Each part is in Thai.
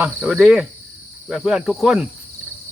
อะสวัสดีเพื่อนเพื่อนๆทุกคน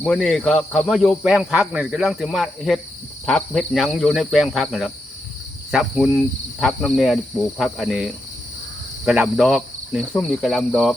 มื่อนี้เขาเขามาอยู่แปลงพักนี่กำลังจะมาเฮ็ดพักเฮ็ดหยังอยู่ในแปลงพักนี่แหละซับหุ่นพักน้ำแน่ปลูกพักอันนี้กระหลำดอกนี่ส้มนี่กระหลำดอก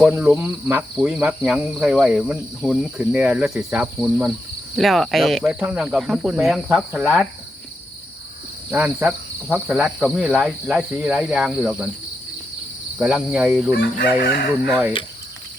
ปนหลุมหมักปุ๋ยหมักหยังใครไว้ มันหุ่นขึ้นแน่แล้วสิซับหุ่นมัน แล้วไอ้แล้วไปทั้งนั้นกับข้าวปุ้นแปลงพักสลัดนั่นสักพักสลัดก็มีหลายหลายสีหลายอย่างอยู่หรอกมัน กำลังใหญ่รุ่นใหญ่รุ่นน้อย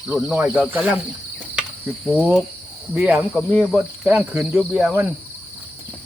รุ่นน้อยก็กำลังสิปลูกเบี้ยมันก็มีบดกำลังขึ้นอยู่เบี้ยมัน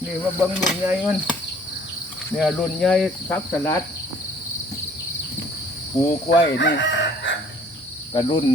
นี่มาเบิ่งรุ่นใหญ่มัน เนี่ยรุ่นใหญ่พักสลัดปลูกไว้นี่ก็รุ่น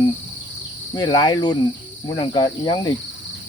มีหลายรุ่นหมูนังก็อิหยังนี่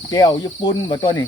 แก้วญี่ปุ่นบ่ตัวนี้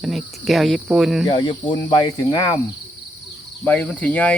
อันนี้แก้วญี่ปุ่นแก้วญี่ปุ่นใบสีงาม ใบมันสีใหญ่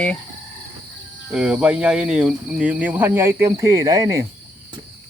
เออใบใหญ่นี่นี่นี่พันใหญ่เต็มที่ได้นี่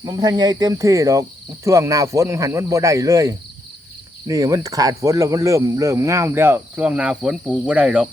มันพันใหญ่เต็มที่ดอกช่วงหน้าฝนมันหันมันบ่ได้เลย นี่มันขาดฝนแล้วมันเริ่มเริ่มงามแล้ว ช่วงหน้าฝนปลูกบ่ได้ดอก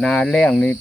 หนาแรงนี่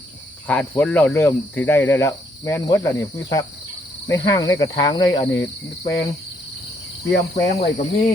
ขาดฝนเราเริ่มที่ได้ได้แล้ว แม่นหมดแล้วนี่พี่พักในห้างในกระถางในอันนี้แปลงเตรียมแปลงไว้ก็มี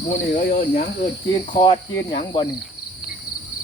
หมูนี่เอ้ยเอิ้นหยังเอิ้นจีนคอจีนหยังบ่นี่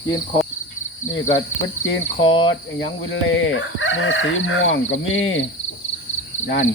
จีนคอ นี่ก็เป็นจีนคอร์ดอหยังวินเล่มือสีม่วงก็มีนั่น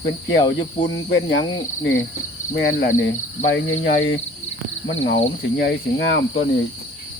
เป็นแก้วญี่ปุ่นเป็นหยังนี่แม่นล่ะนี่ ใบใหญ่ๆมันเหงามันสีใหญ่สีงามตัวนี้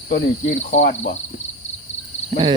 ตัวนี้จีนคอร์ดบ่มันเอ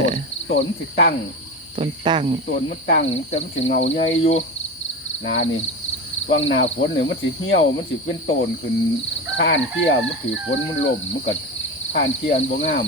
ต้อนต้นมันสิตั้งต้นตั้งต้นมันตั้งแต่มันสิเหงาใหญ่อยู่หนานี่ว่างหนาฝนเนี่ยมันสิเหี่ยว มันสิเป็นต้นขึ้นข้านเที่ยมันถือฝนมันล่มมันก็ข้านเที่ยมันบ่งาม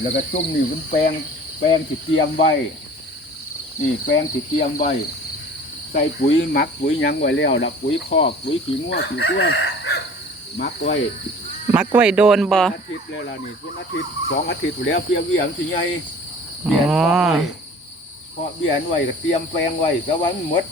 แล้วก็จุ่มนี่มันแปลงแปลงสิเตรียมไว้ นี่แปลงสิเตรียมไว้ ใส่ปุ๋ยหมักปุ๋ยหยังไว้แล้วละปุ๋ยคอกปุ๋ยขี้งัวขี้กล้วยหมักไว้มักไว้โดนบ่อาทิตย์เลยล่ะนี่เป็นอาทิตย์สองอาทิตย์อยู่แล้วเพียเวียมนสิใหญ่อ๋เบียนอเพาะไว้เพาะเบียนไว้ก็เตรียมแปลงไว้แต่ว่ามันหมด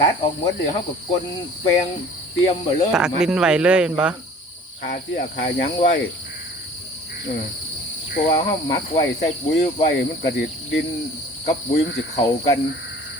ตัดออกหมดเดี๋ยวเขาก็กลนแปลงเตรียมไว้เลยตากดินไว้เลยเห็นบ่ขาเสียขาหยังไว้เออ เพราะว่าเขาหมักไว้ใส่ปุ๋ยไว้มันกระดิดดินกับปุ๋ยมันจะเข้ากัน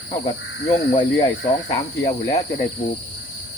เขาก็ย่งไว้เรื่อยสองสามเทียอยู่แล้วจะได้ปลูก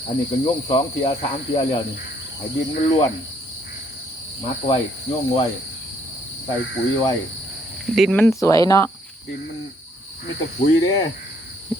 อันนี้ก็ย่งสองเทียสามเทียแล้วนี่ให้ดินมันล้วนหมักไว้ย่งไว้ใส่ปุ๋ยไว้ดินมันสวยเนาะดินมันมีแต่ปุ๋ยเด้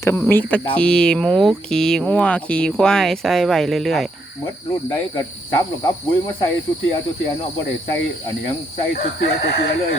ก็มีตะขี่หมูขี่งัวขี่ควายใส่ไว้เรื่อยหมดรุ่นใดก็ซ้ำหรอกครับปุ๋ยมาใส่สุเทียสุเทียเนาะบ่ได้ใส่อันนี้หยังใส่สุเทียสุเทียเลย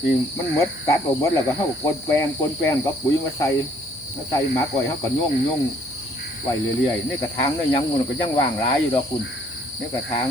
ที่มันหมดกัดออกหมดแล้วก็เฮาก็กดแปลงกดแปลงกับปุ๋ยมาใส่มาใส่หมักไว้เฮาก็ย่งย่งไว้เรื่อยๆนี่กระถางนี่ยังมันก็ยังว่างหลายอยู่ดอกคุณนี่กระถาง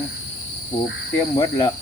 ปลูกเตรียมหมดแล้ว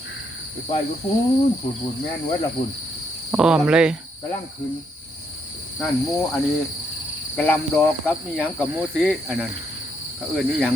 ไปไฟก็พูนพูนพูนแม่นหมดละพูนๆอ้อมเลยกำลังขึ้น นั่นหมูอันนี้กระหลำดอกกับนี่หยังกับหมูสีอันนั้นเขาเอื่นนี่หยัง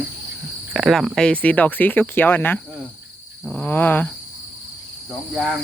กะหล่ำไอ้สีดอกสีเขียวๆอะนะเอออ๋อสองอย่าง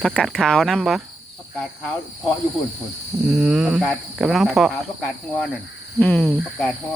ผักกาดขาวนํบ่ประกาศขาวเพาะอยู่พุ่นพุ่นอืปมระกาศกำลังเพาะประกศขาวประกาศงอนั่นอืมประกาศหอ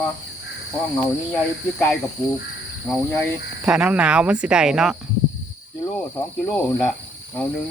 หอเงานี่ใหญ่พี่กายกับปลูกเงาใหญ่ถ้าหนาวๆมันสิได้เนาะกิโลสองกิโลหุ่นละเงาหนึ่ง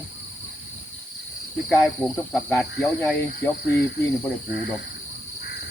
พี่กายปลูกต้องประกาศเขียวใหญ่เขียวปีปีนี่ไม่ได้ปลูกดอก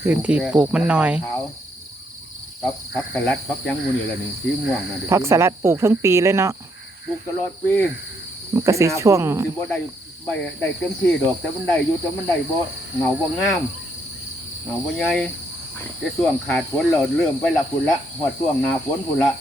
พื้นที่ปลูกมันน้อยขาวกับผักสลัดผักหยังมูนี่แหละนี่สีม่วงนะเดี๋ยวผักสลัดปลูกทั้งปีเลยเนาะปลูกตลอดปีมันก็สิช่วงสิบ่ได้ใบได้เต็มที่ดอก แต่มันได้อยู่แต่มันได้บ่เหงาบ่งามเหงาบ่ใหญ่แต่ช่วงขาดฝนเราเริ่มไปละฝุ่นละหอดช่วงหนาฝนฝุ่นละ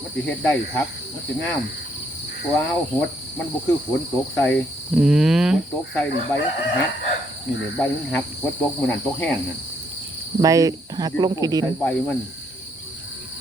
มันสิเฮ็ดได้ครับมันสิงามเพราะว่าเฮาหดมันบ่คือฝนตกใส่อืม ฝนตกใส่นี่ใบมันสิหักนี่นี่ใบมันหักฝนตกมื้อนั้นตกแห้งนั่นใบหักลงกี่ดิน ใส่ใบมัน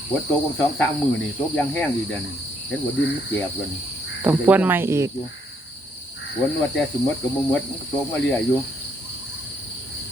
ฝนตกประมาณสองสามมื้อนี่ตกอยังแห้งอีกเดือนนึงเห็นว่าดินมันแกบแล้วนี่ต้องป้วนใหม่อีกฝนว่าแต่สมมติกับมมติมันก็ตกมาเรื่อยอยู่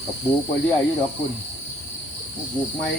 กับปลูกไปเรื่อยอยู่ดอกคุณมันปลูกไม่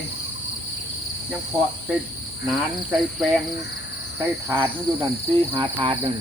ยังเพาะใส่หนานใส่แปลงใส่ถาดมันอยู่นั่นที่หาถาดนั่น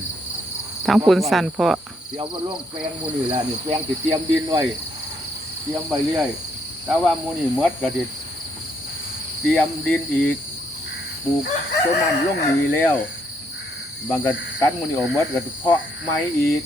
ทั้งพุนสันเพาะเดี๋ยวมาล่งแปลงหมูนี่แหละนี่แปลงติเตรียมดินไว้เตรียมไปเรื่อย แต่ว่าหมูนี่หมดก็ติเตรียมดินอีกปลูกต้นนั้นลงหนีแล้ว บางก็ตัดหมูนี่ออกหมดก็เพาะไม้อีก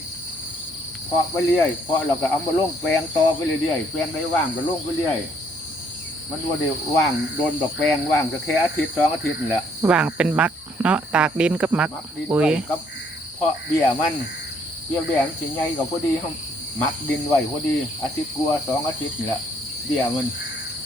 เพาะไปเรื่อย เพาะเราก็เอามาลงแปลงต่อไปเรื่อยๆแปลงได้ว่างก็ลงไปเรื่อยมันว่าได้ว่างโดนดอกแปลงว่างก็แค่อาทิตย์สองอาทิตย์นั่นแหละว่างเป็นมักเนาะตากดินกับมักมักดินปุ๋ยไว้กับ เพาะเบี้ยมันเบี้ยแบงสิใหญ่กับพอดีเขามักดินไว้พอดีอาทิตย์กลัวาสองอาทิตย์นี่แหละเบี้ยมัน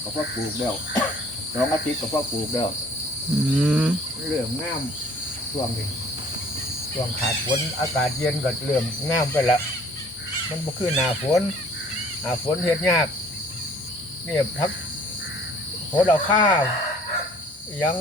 ก็พอปลูกแล้วสองอาทิตย์ก็พอปลูกแล้วอืมเริ่มงามช่วงนี้ช่วงขาดฝนอากาศเย็นก็เริ่มงามไปละมันบ่คือหนาฝนหนาฝนเฮ็ดยากเนี่ยพักโหดอกข้าวยัง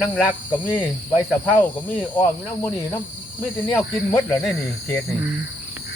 นั่งรักก็มีใบสะเพราก็มีอ้อมน้ำมันนี่น้ำไม่แต่แนวกินหมดเหรอเนี่ยนี่เขตอืนี่ม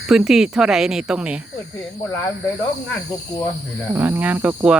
พื้นที่เท่าไหร่นี่ตรงนี้เปิดเห็นบ่หลายมันได้ดอกงานก็กลัวๆนี่แหละประมาณงานก็กลัว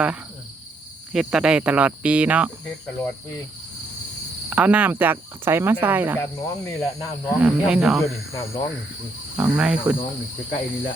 เฮ็ดตะได้ตลอดปีเนาะเฮ็ดตลอดปีเอาน้ำจากใส่มาใส่ล่ะน้ำจากหน้องนี่แหละน้ำหน้องน้ำในหนองเยน้ำหน้องนี่ของในคุณน้องนี่ใกล้ๆนี่แหละ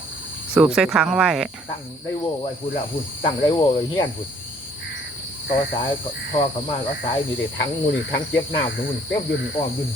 สูบใส่ถังไว้ ตั้งได้โวไว้พุ่นละพุ่นตั้งได้โวไว้เฮียนพุ่นต่อสายก็พอเขามาก็สายนี่เด็ทั้งมูนี่ทั้งเจ็บน้ำนู่นเต็มอยืนอ้อมอยืน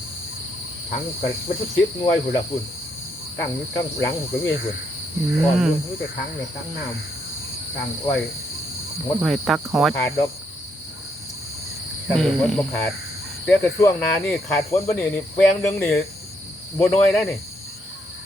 ทั้งกันวัตถุชิบหน่วยพุ่นละพุ่นตั้งอยู่ข้างหลังผมก็มีพุ่นอือ้อมอมยืนมีแต่ทั้งเนี่ยทั้งน้ำตั้งไว้หมดไว้ตักฮอดขาดดอกแต่เป็นฝนบ่ขาดแต่กระช่วงหนานี่ขาดฝนปะนี่นี่แปลงหนึ่งนี่โบน้อยได้นี่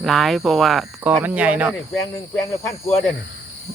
หลายเพราะว่ากอมันใหญ่เนาะพักว่ได้แปลงหนึ่งแปลงละพันกว่าเด้นี่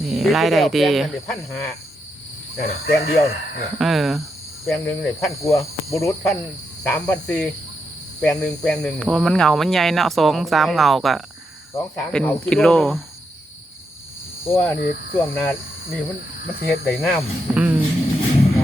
นี่รายได้ดีแปลงนั้นนี่พันห้านี่นน่ะแปลงเดียวนี่เออแปลงหนึ่งเนี่ยพันกว่าบุรุษพันสามพันสี่ แปลงหนึ่งแปลงหนึ่งเพราะว่ามันเหงา มันใหญ่เนาะสองสามเหงาก็สองสามเป็นอากิโลหนึ่งเพราะว่านี่ช่วงหนานี่มันมันสิเฮ็ดได้งามอืม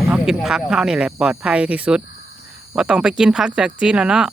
เอากินพักเฮานี่แหละปลอดภัยที่สุด ว่าต้องไปกินพักจากจีนแล้วเนาะ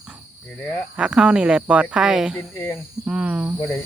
นี่แหละพักเฮานี่แหละปลอดภัยกินเอง อืมบ่ได้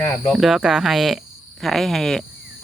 ยากดอกเหลือก็ให้ขายให้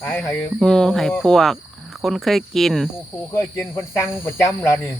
ขายให้หมูให้พวก คนเคยกินผู้ผู้เคยกินคนสั่งประจำล่ะนี่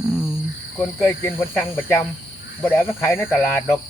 อืมคนเคยกินคนสั่งประจำ บ่ได้เอาไปขายในตลาดดอก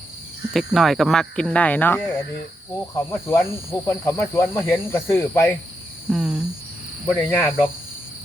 เล็กหน่อยก็มักกินได้เนาะนี่อันนี้ผู้เขามาสวนผู้คนเขามาสวนมาเห็นก็ซื้อไปอืมบ่ได้ยากดอก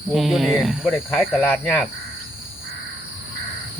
ปลูกอยู่นี่แหม่บ่ได้ขายตลาดยาก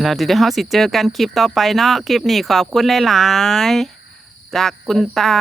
แล้วเดี๋ยวเฮาสิเจอกันคลิปต่อไปเนาะคลิปนี้ขอบคุณหลายๆจากคุณตา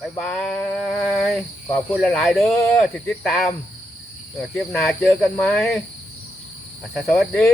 บายบายขอบคุณหลาย ๆ เด้อที่ติดตามเออคลิปหน้าเจอกันไหมอะสวัสดี